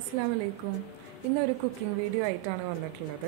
അസ്സാം വലൈക്കും ഇന്നൊരു കുക്കിംഗ് വീഡിയോ ആയിട്ടാണ് വന്നിട്ടുള്ളത്.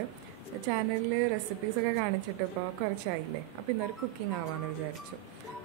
ചാനലിൽ റെസിപ്പീസൊക്കെ കാണിച്ചിട്ട് ഇപ്പോൾ കുറച്ചായില്ലേ? അപ്പോൾ ഇന്നൊരു കുക്കിംഗ് ആവാമെന്ന് വിചാരിച്ചു.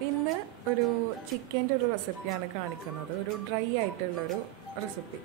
ഇന്ന് ഒരു ചിക്കന്റെ ഒരു റെസിപ്പിയാണ് കാണിക്കുന്നത്. ഒരു ഡ്രൈ ആയിട്ടുള്ളൊരു റെസിപ്പി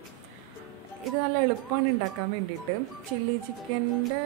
ഇത് നല്ല എളുപ്പമാണ് ഉണ്ടാക്കാൻ വേണ്ടിയിട്ട്. ചില്ലി ചിക്കന്റെ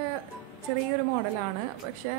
ചെറിയൊരു മോഡലാണ് പക്ഷേ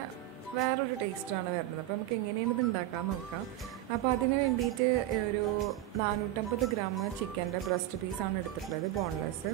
വേറൊരു ടേസ്റ്റാണ് വരുന്നത്. അപ്പോൾ നമുക്ക് എങ്ങനെയാണ് ഇത് ഉണ്ടാക്കാൻ നോക്കാം. അപ്പോൾ അതിന് വേണ്ടിയിട്ട് ഒരു നാനൂറ്റമ്പത് ഗ്രാം ചിക്കന്റെ ബ്രസ്റ്റ് പീസാണ് എടുത്തിട്ടുള്ളത് ബോൺലെസ്.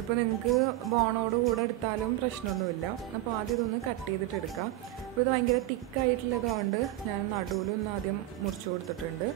ഇപ്പോൾ നിങ്ങൾക്ക് ബോണോട് കൂടെ എടുത്താലും പ്രശ്നമൊന്നുമില്ല. അപ്പോൾ ആദ്യം ഇതൊന്ന് കട്ട് ചെയ്തിട്ട് എടുക്കാം. അപ്പോൾ ഇത് ഭയങ്കര തിക്കായിട്ടുള്ളതുകൊണ്ട് ഞാൻ നടുവിലൊന്ന് ആദ്യം മുറിച്ചു കൊടുത്തിട്ടുണ്ട്.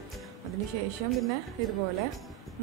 അതിന് ശേഷം പിന്നെ ഇതുപോലെ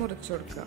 മുറിച്ചു കൊടുക്കുക.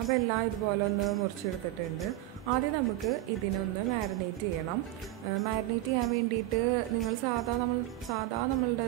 അപ്പോൾ എല്ലാം ഇതുപോലെ ഒന്ന് മുറിച്ചെടുത്തിട്ടുണ്ട് ആദ്യം നമുക്ക് ഇതിനൊന്ന് മാരിനേറ്റ് ചെയ്യണം. മാരിനേറ്റ് ചെയ്യാൻ വേണ്ടിയിട്ട് നിങ്ങൾ സാധാ നമ്മൾ സാധാ നമ്മളുടെ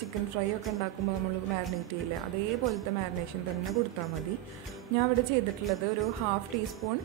ചിക്കൻ ഫ്രൈ ഒക്കെ ഉണ്ടാക്കുമ്പോൾ നമ്മൾ മാരിനേറ്റ് ചെയ്യില്ല? അതേപോലത്തെ മാരിനേഷൻ തന്നെ കൊടുത്താൽ മതി. ഞാൻ ഇവിടെ ചെയ്തിട്ടുള്ളത് ഒരു ഹാഫ് ടീസ്പൂൺ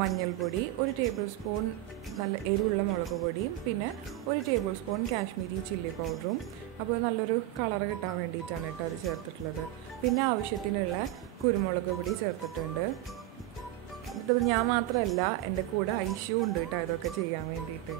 മഞ്ഞൾപ്പൊടി ഒരു ടേബിൾ സ്പൂൺ നല്ല എരിവുള്ള മുളക് പൊടിയും പിന്നെ ഒരു ടേബിൾ സ്പൂൺ കാശ്മീരി ചില്ലി പൗഡറും അപ്പോൾ നല്ലൊരു കളർ കിട്ടാൻ വേണ്ടിയിട്ടാണ് കേട്ടോ അത് ചേർത്തിട്ടുള്ളത്. പിന്നെ ആവശ്യത്തിനുള്ള കുരുമുളക് പൊടി ചേർത്തിട്ടുണ്ട്. ഇത് ഞാൻ മാത്രമല്ല എന്റെ കൂടെ ഐഷു ഉണ്ട് കേട്ടോ ഇതൊക്കെ ചെയ്യാൻ വേണ്ടിയിട്ട്.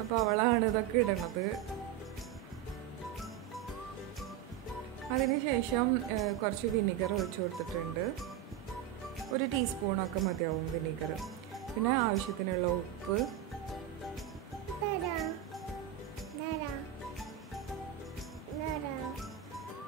അപ്പോൾ അവളാണ് ഇതൊക്കെ ഇടണത്. അതിനുശേഷം കുറച്ച് വിനിഗർ ഒഴിച്ചു കൊടുത്തിട്ടുണ്ട്. ഒരു ടീസ്പൂണൊക്കെ മതിയാവും വിനിഗർ. പിന്നെ ആവശ്യത്തിനുള്ള ഉപ്പ്.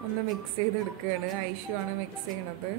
ഒന്ന് മിക്സ് ചെയ്തെടുക്കുകയാണ് ഐഷു ആണ് മിക്സ് ചെയ്യണത്.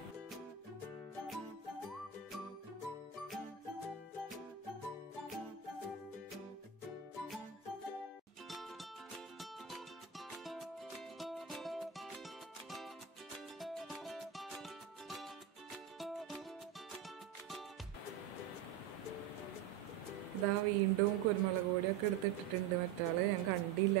ഇതാ വീണ്ടും കുരുമുളക് പൊടിയൊക്കെ എടുത്തിട്ടിട്ടുണ്ട് മറ്റാൾ ഞാൻ കണ്ടില്ല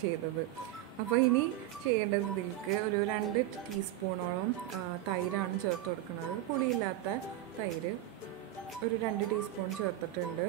ചെയ്തത്. അപ്പോൾ ഇനി ചെയ്യേണ്ടത് ഇതിലേക്ക് ഒരു രണ്ട് ടീസ്പൂണോളം തൈരാണ് ചേർത്ത് കൊടുക്കുന്നത്. പുളിയില്ലാത്ത തൈര്. ഒരു രണ്ട് ടീസ്പൂൺ ചേർത്തിട്ടുണ്ട്.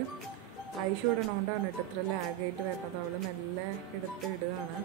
ഐഷ് ഇടണോണ്ടാണ് കേട്ടോ ഇത്ര ലാഗായിട്ട് വരുന്നത്. അവൾ മെല്ലെ എടുത്ത് ഇടുകയാണ്.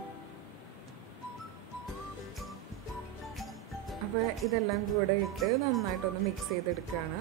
അപ്പോൾ ഇതെല്ലാം കൂടെ ഇട്ട് നന്നായിട്ടൊന്ന് മിക്സ് ചെയ്തെടുക്കുകയാണ്.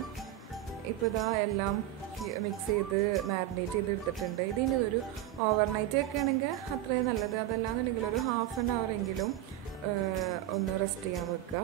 ഇപ്പോൾ ഇതാ എല്ലാം മിക്സ് ചെയ്ത് മാരിനേറ്റ് ചെയ്ത് എടുത്തിട്ടുണ്ട് ഇതിന് ഒരു ഓവർനൈറ്റ് ഒക്കെ ആണെങ്കിൽ അത്രയും നല്ലത്. അതല്ലാന്നുണ്ടെങ്കിൽ ഒരു ഹാഫ് ആൻ അവർ എങ്കിലും ഒന്ന് റെസ്റ്റ് ചെയ്യാൻ വെക്കുക.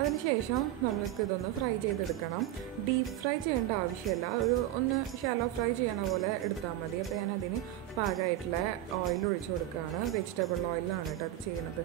അതിനുശേഷം നമുക്ക് ഇതൊന്ന് ഫ്രൈ ചെയ്തെടുക്കണം. ഡീപ്പ് ഫ്രൈ ചെയ്യേണ്ട ആവശ്യമില്ല. ഒരു ഒന്ന് ഷാലോ ഫ്രൈ ചെയ്യണ പോലെ എടുത്താൽ മതി. അപ്പോൾ ഞാൻ അതിന് പാകമായിട്ടുള്ള ഓയിൽ ഒഴിച്ചു കൊടുക്കുകയാണ്. വെജിറ്റബിൾ ഓയിലാണ് കേട്ടോ അത് ചെയ്യുന്നത്.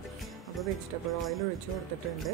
അപ്പോൾ വെജിറ്റബിൾ ഓയിൽ ഒഴിച്ചു കൊടുത്തിട്ടുണ്ട്.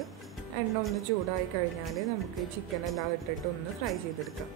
എണ്ണ ഒന്ന് ചൂടായി കഴിഞ്ഞാൽ നമുക്ക് ചിക്കൻ എല്ലാം ഇട്ടിട്ട് ഒന്ന് ഫ്രൈ ചെയ്തെടുക്കാം.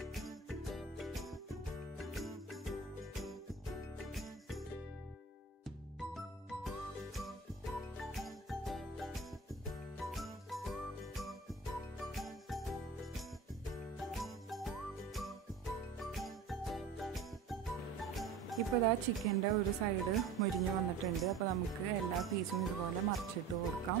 ഇപ്പോൾ ഇതാ ചിക്കന്റെ ഒരു സൈഡ് മുരിഞ്ഞ് വന്നിട്ടുണ്ട്. അപ്പോൾ നമുക്ക് എല്ലാ പീസും ഇതുപോലെ മറിച്ചിട്ട് കൊടുക്കാം.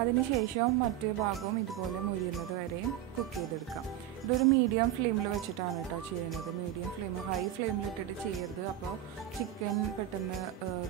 അതിനുശേഷം മറ്റേ ഭാഗവും ഇതുപോലെ മുരിയുന്നത് വരെയും കുക്ക് ചെയ്തെടുക്കാം. ഇതൊരു മീഡിയം ഫ്ലെയിമിൽ വെച്ചിട്ടാണ് കേട്ടോ ചെയ്യുന്നത്. മീഡിയം ഫ്ലെയിം ഹൈ ഫ്ലെയിമിൽ ഇട്ടിട്ട് ചെയ്യരുത്. അപ്പോൾ ചിക്കൻ പെട്ടെന്ന്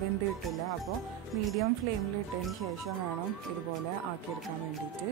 വെന്ത് കിട്ടില്ല. അപ്പോൾ മീഡിയം ഫ്ലെയിമിൽ ഇട്ടതിന് ശേഷം വേണം ഇതുപോലെ ആക്കിയെടുക്കാൻ വേണ്ടിയിട്ട്.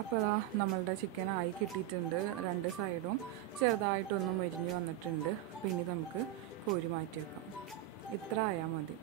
അപ്പോൾ ഇതാ നമ്മളുടെ ചിക്കൻ ആയി കിട്ടിയിട്ടുണ്ട് രണ്ട് സൈഡും. ചെറുതായിട്ടൊന്നും മുരിഞ്ഞ് വന്നിട്ടുണ്ട്. പിന്നെ നമുക്ക് കോരി മാറ്റി വെക്കാം. ഇത്ര ആയാൽ മതി.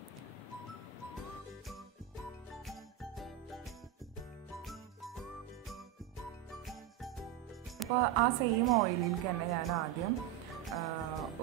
അപ്പോൾ ആ സെയിം ഓയിലിലേക്ക് തന്നെ ഞാൻ ആദ്യം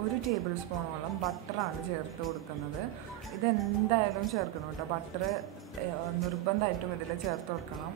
ഒരു ടേബിൾ സ്പൂണോളം ബട്ടറാണ് ചേർത്ത് കൊടുക്കുന്നത്. ഇതെന്തായാലും ചേർക്കണം കേട്ടോ. ബട്ടർ നിർബന്ധമായിട്ടും ഇതിൽ ചേർത്ത് കൊടുക്കണം.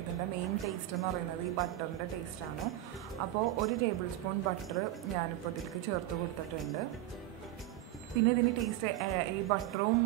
ഇതിന്റെ മെയിൻ ടേസ്റ്റ് എന്ന് പറയുന്നത് ഈ ബട്ടറിന്റെ ടേസ്റ്റാണ് അപ്പോൾ ഒരു ടേബിൾ സ്പൂൺ ബട്ടർ ഞാനിപ്പോൾ ഇതിലേക്ക് ചേർത്ത് കൊടുത്തിട്ടുണ്ട്. പിന്നെ ഇതിന് ടേസ്റ്റ് ഈ ബട്ടറും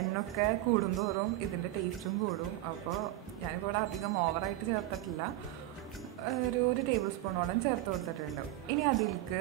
എണ്ണൊക്കെ കൂടുന്തോറും ഇതിന്റെ ടേസ്റ്റും കൂടും. അപ്പോൾ ഞാനിവിടെ അധികം ഓവറായിട്ട് ചേർത്തിട്ടില്ല. ഒരു ഒരു ടേബിൾ സ്പൂണോളം ചേർത്ത് കൊടുത്തിട്ടുണ്ട്. ഇനി അതിലേക്ക്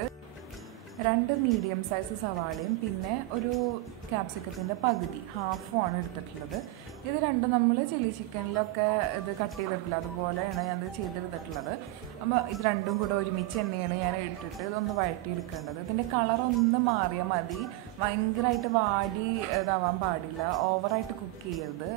രണ്ട് മീഡിയം സൈസ് സവാളയും പിന്നെ ഒരു ക്യാപ്സിക്കത്തിന്റെ പകുതി ഹാഫും ആണ് എടുത്തിട്ടുള്ളത്. ഇത് രണ്ടും നമ്മൾ ചില്ലി ചിക്കനിലൊക്കെ ഇത് കട്ട് ചെയ്തിട്ടില്ല. അതുപോലെയാണ് ഞാൻ ഇത് ചെയ്തെടുത്തിട്ടുള്ളത്. അപ്പോൾ ഇത് രണ്ടും കൂടെ ഒരുമിച്ച് തന്നെയാണ് ഞാൻ ഇട്ടിട്ട് ഇതൊന്ന് വഴറ്റിയെടുക്കേണ്ടത്. ഇതിന്റെ കളറൊന്ന് മാറിയാൽ മതി. ഭയങ്കരമായിട്ട് വാടി ഇതാവാൻ പാടില്ല. ഓവറായിട്ട് കുക്ക് ചെയ്യരുത്.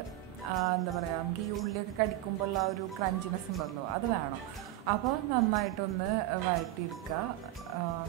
എന്താ പറയുക നമുക്ക് ഈ ഉള്ളിയൊക്കെ കടിക്കുമ്പോഴുള്ള ഒരു ക്രഞ്ചിനെസ് ഉണ്ടല്ലോ അത് വേണം. അപ്പോൾ നന്നായിട്ടൊന്ന് വഴറ്റിയെടുക്കുക.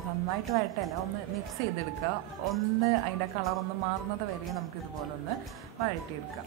നന്നായിട്ട് വഴറ്റല്ല ഒന്ന് മിക്സ് ചെയ്തെടുക്കുക. ഒന്ന് അതിന്റെ കളറൊന്ന് മാറുന്നത് വരെ നമുക്ക് ഇതുപോലെ ഒന്ന് വഴറ്റിയെടുക്കുക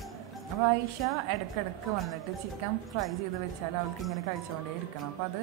അപ്പോൾ ഐഷ ഇടയ്ക്കിടയ്ക്ക് വന്നിട്ട് ചിക്കൻ ഫ്രൈ ചെയ്ത് വെച്ചാൽ അവൾക്ക് ഇങ്ങനെ കഴിച്ചുകൊണ്ടേ ഇരിക്കണം അപ്പോൾ അത്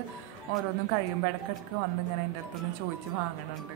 ഓരോന്നും കഴിയുമ്പോൾ ഇടയ്ക്കിടയ്ക്ക് വന്ന് ഇങ്ങനെ എന്റെ അടുത്തൊന്ന് ചോദിച്ച് വാങ്ങണുണ്ട്.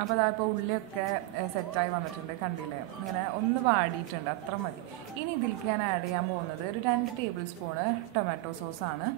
അപ്പോൾ അതാ ഇപ്പോൾ ഉള്ളിയൊക്കെ സെറ്റായി വന്നിട്ടുണ്ട് കണ്ടില്ലേ? ഇങ്ങനെ ഒന്ന് വാടിയിട്ടുണ്ട് അത്ര മതി. ഇനി ഇതിലേക്ക് ഞാൻ ആഡ് ചെയ്യാൻ പോകുന്നത് ഒരു രണ്ട് ടേബിൾ സ്പൂണ് ടൊമാറ്റോ സോസാണ്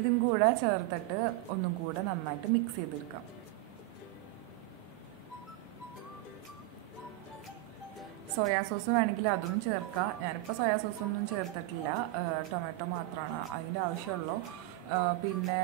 ഇതും കൂടെ ചേർത്തിട്ട് ഒന്നും കൂടെ നന്നായിട്ട് മിക്സ് ചെയ്തെടുക്കാം. സോയാ സോസ് വേണമെങ്കിൽ അതും ചേർക്കാം. ഞാനിപ്പോൾ സോയാ സോസ് ഒന്നും ചേർത്തിട്ടില്ല. ടൊമാറ്റോ മാത്രമാണ് അതിന്റെ ആവശ്യമുള്ളൂ. പിന്നെ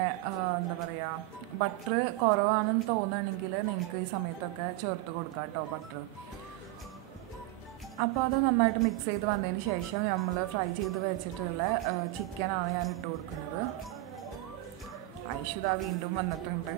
എന്താ പറയുക ബട്ടർ കുറവാണെന്ന് തോന്നുകയാണെങ്കിൽ നിങ്ങൾക്ക് ഈ സമയത്തൊക്കെ ചേർത്ത് കൊടുക്കാം കേട്ടോ ബട്ടർ അപ്പോൾ അത് നന്നായിട്ട് മിക്സ് ചെയ്ത് വന്നതിന് ശേഷം നമ്മൾ ഫ്രൈ ചെയ്ത് വെച്ചിട്ടുള്ള ചിക്കനാണ് ഞാൻ ഇട്ട് കൊടുക്കുന്നത്. ഐഷുദ വീണ്ടും വന്നിട്ടുണ്ട്.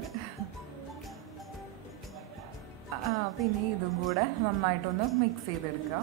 പിന്നെ ഇതും കൂടെ നന്നായിട്ടൊന്ന് മിക്സ് ചെയ്തെടുക്കുക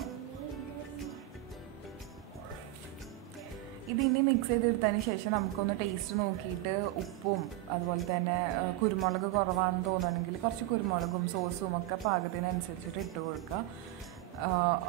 ഇതിനി മിക്സ് ചെയ്തെടുത്തതിന് ശേഷം നമുക്കൊന്ന് ടേസ്റ്റ് നോക്കിയിട്ട് ഉപ്പും അതുപോലെ തന്നെ കുരുമുളക് കുറവാണെന്ന് തോന്നുകയാണെങ്കിൽ കുറച്ച് കുരുമുളകും സോസും ഒക്കെ പാകത്തിനനുസരിച്ചിട്ട് ഇട്ട് കൊടുക്കുക.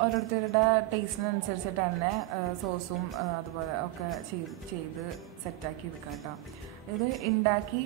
ഓരോരുത്തരുടെ ടേസ്റ്റിനനുസരിച്ചിട്ട് തന്നെ സോസും അതുപോലെ ഒക്കെ ചെയ്ത് ചെയ്ത് സെറ്റാക്കി എടുക്കുക കേട്ടോ. ഇത് ഉണ്ടാക്കി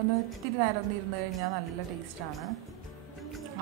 ഒന്ന് ഒത്തിരി നേരം ഒന്ന് ഇരുന്ന് കഴിഞ്ഞാൽ നല്ല ടേസ്റ്റാണ്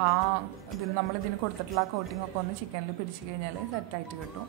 ആ ഇതിന് നമ്മളിതിന് കൊടുത്തിട്ടുള്ള ആ കോട്ടിംഗ് ഒക്കെ ഒന്ന് ചിക്കനിൽ പിടിച്ച് കഴിഞ്ഞാൽ സെറ്റായിട്ട് കിട്ടും.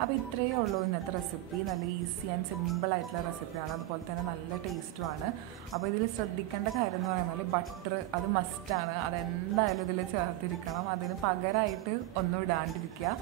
അപ്പോൾ ഇത്രയേ ഉള്ളൂ ഇന്നത്തെ റെസിപ്പി നല്ല ഈസി ആൻഡ് സിമ്പിൾ ആയിട്ടുള്ള റെസിപ്പിയാണ് അതുപോലെ തന്നെ നല്ല ടേസ്റ്റുമാണ് അപ്പോൾ ഇതിൽ ശ്രദ്ധിക്കേണ്ട കാര്യം എന്ന് പറയുന്നത് ബട്ടർ അത് മസ്റ്റാണ് അതെന്തായാലും ഇതിൽ ചേർത്തിരിക്കണം. അതിന് പകരമായിട്ട് ഒന്നും ഇടാണ്ടിരിക്കുക.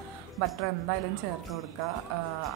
ബട്ടർ എന്തായാലും ചേർത്ത് കൊടുക്കുക.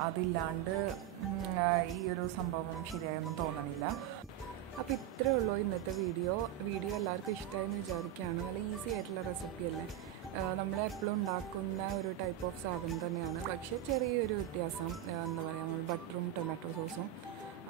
അതില്ലാണ്ട് ഈ ഒരു സംഭവം ശരിയായൊന്നും തോന്നണില്ല. അപ്പോൾ ഇത്രയേ ഉള്ളൂ ഇന്നത്തെ വീഡിയോ വീഡിയോ എല്ലാവർക്കും ഇഷ്ടമായെന്ന് വിചാരിക്കുകയാണ്. നല്ല ഈസി ആയിട്ടുള്ള റെസിപ്പി എപ്പോഴും ഉണ്ടാക്കുന്ന ഒരു ടൈപ്പ് ഓഫ് സാധനം തന്നെയാണ്. പക്ഷേ ചെറിയൊരു വ്യത്യാസം എന്താ പറയുക നമ്മൾ ബട്ടറും ടൊമാറ്റോ സോസും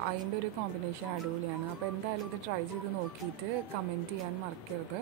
അതിന്റെ ഒരു കോമ്പിനേഷൻ അടിപൊളിയാണ്. അപ്പോൾ എന്തായാലും ഇത് ട്രൈ ചെയ്ത് നോക്കിയിട്ട് കമന്റ് ചെയ്യാൻ മറക്കരുത്.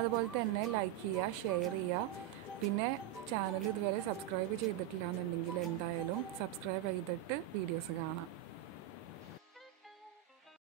അതുപോലെ തന്നെ ലൈക്ക് ചെയ്യുക ഷെയർ ചെയ്യുക. പിന്നെ ചാനൽ ഇതുവരെ സബ്സ്ക്രൈബ് ചെയ്തിട്ടില്ല എന്നുണ്ടെങ്കിൽ എന്തായാലും സബ്സ്ക്രൈബ് ചെയ്തിട്ട് വീഡിയോസ് കാണാം.